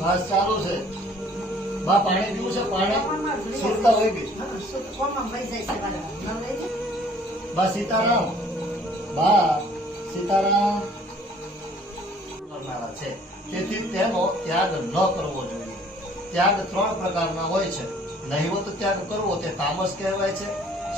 શ્વાસ ચાલુ છે. બા, પાણી પીવું છે? પાણી? હોય ગઈ બા, સીતારામ. બા, સીતારામ. કરનારા છે. તેથી તેનો ત્યાગ ન કરવો જોઈએ. ત્યાગ ત્રણ પ્રકારના હોય છે. નહિવત ત્યાગ કરવો તે તામસ કહેવાય છે.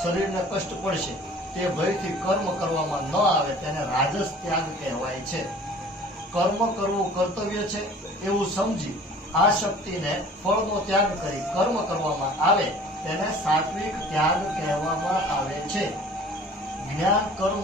શરીરને કષ્ટ પડશે. તે ભયથી કર્મ કરવામાં ન આવે તેને રાજસ ત્યાગ કહેવાય છે. કર્મ કરવું કર્તવ્ય છે એવું સમજી આ શક્તિને ફળનો ત્યાગ કરી કર્મ કરવામાં આવે તેને સાત્વિક ત્યાગ કહેવામાં આવે છે. જ્ઞાન, કર્મ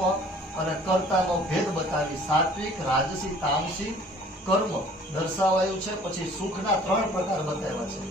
અને કર્તાનો ભેદ બતાવી સાત્વિક, રાજસી, તામસી કર્મ દર્શાવાયું છે. પછી સુખના ત્રણ પ્રકાર બતાવ્યા છે.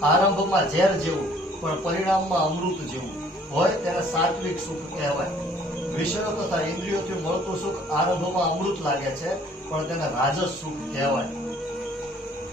આરંભમાં ઝેર જેવું, પણ પરિણામમાં અમૃત જેવું. હોય તેને સાત્વિક સુખ કહેવાય. વિષયો તથા ઇન્દ્રિયોથી મળતું સુખ આરંભમાં અમૃત લાગે છે, પણ તેને રાજસ સુખ કહેવાય.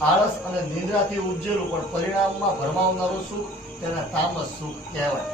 આળસ અને નિંદ્રાથી ઉપજેલું પણ પરિણામમાં ભરમાવનારું સુખ તેને તામસ સુખ કહેવાય.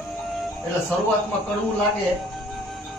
એટલે શરૂઆતમાં કડવું લાગે,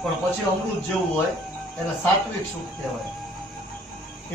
પણ પછી અમૃત જેવું હોય, એને સાત્વિક સુખ કહેવાય.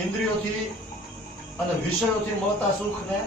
ઇન્દ્રિયોથી અને વિષયોથી મળતા સુખને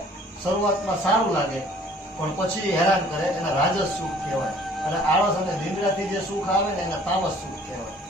શરૂઆતમાં સારું લાગે પણ પછી હેરાન કરે, એને રાજસ સુખ કહેવાય. અને આળસ અને નિંદ્રાથી જે સુખ આવે ને એને તામસ સુખ કહેવાય.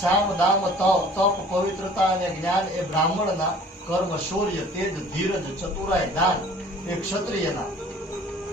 શામ દામ, તપ તપ, પવિત્રતા અને જ્ઞાન એ બ્રાહ્મણના કર્મ શૌર્ય, તેજ, ધીરજ ચતુરાય દાન એ ક્ષત્રિયના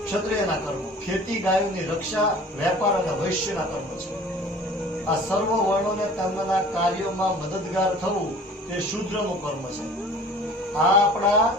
ક્ષત્રિયના કર્મ. ખેતી, ગાયોની રક્ષા, વેપાર અને વૈશ્યના કર્મ છે. આ સર્વ વર્ણોને તેમના કાર્યોમાં મદદગાર થવું એ શુદ્રનું કર્મ છે. આ આપણા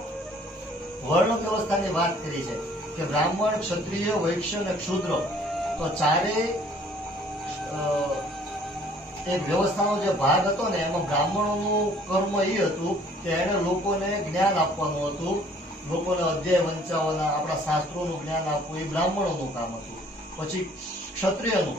વર્ણ વ્યવસ્થાની વાત કરી છે. કે બ્રાહ્મણ, ક્ષત્રિય, વૈશ્ય અને ક્ષુદ્ર. તો ચારેય એક વ્યવસ્થાનો જે ભાગ હતો ને, એમાં બ્રાહ્મણોનું કર્મ એ હતું કે એને લોકોને જ્ઞાન આપવાનું હતું. લોકોને અધ્યાય વંચાવવાના આપણા શાસ્ત્રોનું જ્ઞાન આપવું, એ બ્રાહ્મણોનું કામ હતું. પછી ક્ષત્રિયનું.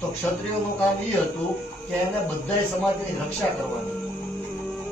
તો ક્ષત્રિયોનું કામ એ હતું કે એને બધાય સમાજની રક્ષા કરવાની.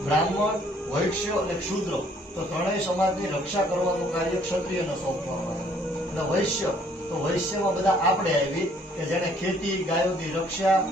બ્રાહ્મણ, વૈશ્ય અને ક્ષુદ્ર. તો ત્રણેય સમાજની રક્ષા કરવાનું કાર્ય ક્ષત્રિયને સોંપવામાં આવ્યું. અને વૈશ્ય, તો વૈશ્યમાં બધા આપણે આવી કે જેને ખેતી, ગાયોની રક્ષા,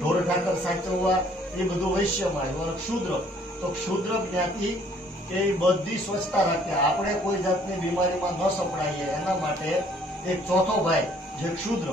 ઢોર ઠાકર સાચવવા, એ બધું વૈશ્યમાં આવ્યું. અને ક્ષુદ્ર, તો ક્ષુદ્ર જ્ઞાતિ એ બધી સ્વચ્છતા રાખે. આપણે કોઈ જાતની બીમારીમાં ન સપડાઈએ. એના માટે એક ચોથો ભાઈ, જે ક્ષુદ્ર,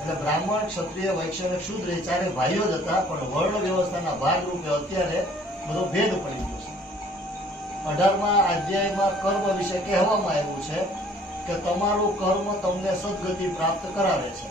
એટલે બ્રાહ્મણ, ક્ષત્રિય, વૈશ્ય અને ક્ષુદ્ર, એ ચારે ભાઈઓ જ હતા, પણ વર્ણ વ્યવસ્થાના ભાગરૂપે અત્યારે બધો ભેદ પડી ગયો છે. અઢારમા અધ્યાયમાં કર્મ વિશે કહેવામાં આવ્યું છે કે તમારું કર્મ તમને સદગતિ પ્રાપ્ત કરાવે છે.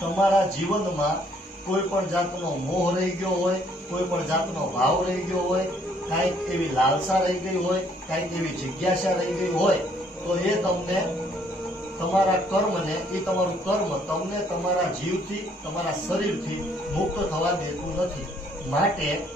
તમારા જીવનમાં કોઈ પણ જાતનો મોહ રહી ગયો હોય, કોઈ પણ જાતનો ભાવ રહી ગયો હોય, કાંઈક એવી લાલસા રહી ગઈ હોય, કાંઈક એવી જિજ્ઞાસા રહી ગઈ હોય, તો એ તમને તમારા કર્મને, એ તમારું કર્મ તમને તમારા જીવથી, તમારા શરીરથી મુક્ત થવા દેતું નથી. માટે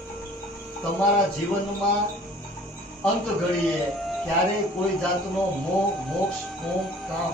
તમારા જીવનમાં અંત ઘડીએ ક્યારેય કોઈ જાતનો મોહ, મોક્ષ, કોમ, કામ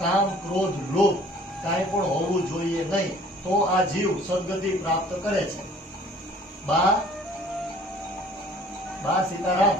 કામ, ક્રોધ, લોભ કાંઈ પણ હોવું જોઈએ નહીં, તો આ જીવ સદગતિ પ્રાપ્ત કરે છે. બા બા સીતારામ.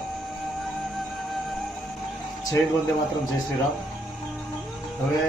જય વંદે માતરમ, જય શ્રી રામ હવે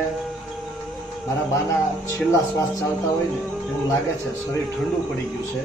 મારા બાના છેલ્લા શ્વાસ ચાલતા હોય ને, એવું લાગે છે શરીર ઠંડુ પડી ગયું છે.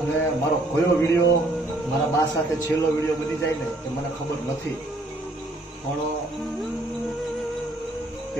અને મારો કયો વીડિયો મારા બા સાથે છેલ્લો વીડિયો બની જાય ને, એ મને ખબર નથી. પણ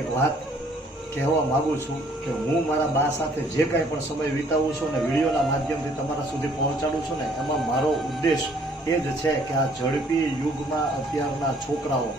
એક વાત કહેવા માગું છું કે હું મારા બા સાથે જે કાંઈ પણ સમય વિતાવું છું ને વિડીયોના માધ્યમથી તમારા સુધી પહોંચાડું છું ને, એમાં મારો ઉદ્દેશ એ જ છે કે આ ઝડપી યુગમાં અત્યારના છોકરાઓ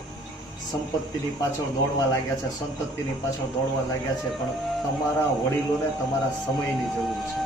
સંપત્તિની પાછળ દોડવા લાગ્યા છે સંપત્તિની પાછળ દોડવા લાગ્યા છે, પણ તમારા વડીલોને તમારા સમયની જરૂર છે.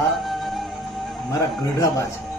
આ મારા ગઢાબા છે.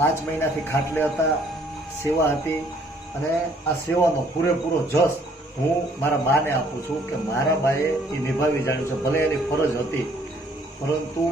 પાંચ મહિનાથી ખાટલે હતા, સેવા હતી અને આ સેવાનો પૂરેપૂરો જસ હું મારા માને આપું છું કે મારા બાએ એ નિભાવી જાણ્યું છે, ભલે એની ફરજ હતી, પરંતુ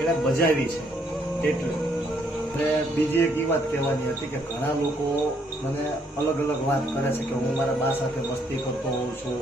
એણે બજાવી છે, એટલે. અને બીજી એક એ વાત કહેવાની હતી કે ઘણા લોકો મને અલગ અલગ વાત કરે છે કે હું મારા બા સાથે મસ્તી કરતો હોઉં છું,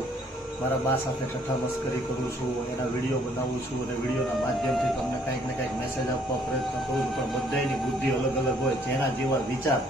મારા બા સાથે કથા મસ્કરી કરું છું એના વીડિયો બનાવું છું અને વિડીયોના માધ્યમથી કંઈક ને કાંઈક મેસેજ આપવા પ્રયત્ન કરું છું, પણ બધાની બુદ્ધિ અલગ અલગ હોય, જેના જેવા વિચાર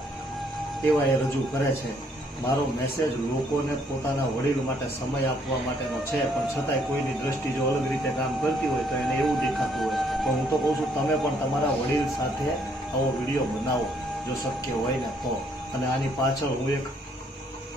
તેવા એ રજૂ કરે છે. મારો મેસેજ લોકોને પોતાના વડીલ માટે સમય આપવા માટેનો છે, પણ છતાંય કોઈની દ્રષ્ટિ જો અલગ રીતે કામ કરતી હોય તો એને એવું દેખાતું હોય. પણ હું તો કહું છું, તમે પણ તમારા વડીલ સાથે આવો વીડિયો બનાવો, જો શક્ય હોય ને તો. અને આની પાછળ હું એક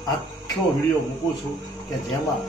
આખો વીડિયો મૂકું છું કે જેમાં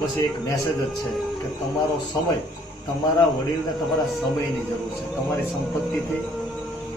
બસ એક મેસેજ જ છે કે તમારો સમય તમારા વડીલને તમારા સમયની જરૂર છે. તમારી સંપત્તિથી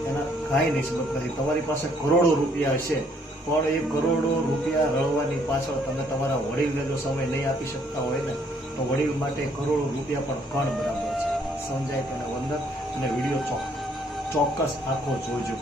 એના કાંઈ નિસ્બત નથી. તમારી પાસે કરોડો રૂપિયા હશે, પણ એ કરોડો રૂપિયા રળવાની પાછળ તમે તમારા વડીલને જો સમય નહીં આપી શકતા હોય ને, તો વડીલ માટે કરોડો રૂપિયા પણ કણ બરાબર છે. સમજાય તેને વંદન અને વીડિયો ચોક, ચોક્કસ આખો જોજો.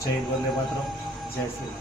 જય વંદે માત્ર જય શ્રી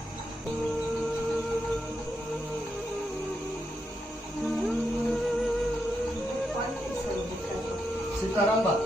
રામ. સીતારામબા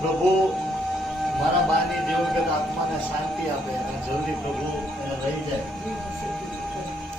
પ્રભુ, મારા બાની દિવંગત આત્માને શાંતિ આપે અને જલ્દી પ્રભુ એને રહી જાય.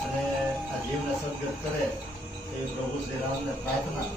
અને આ જીવને સદગત કરે એ પ્રભુ શ્રી રામને પ્રાર્થના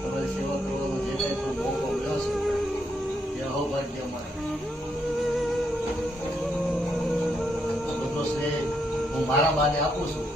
તમારી સેવા કરવાનો જે કંઈ પણ મોકો મળ્યો છે, એ અહોભાગ્ય અમારે બધો શ્રેય હું મારા બાને આપું છું.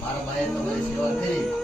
મારા બાએ તમારી સેવા કરી.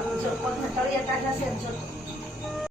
તળિયે કાઢ્યા છે ને જો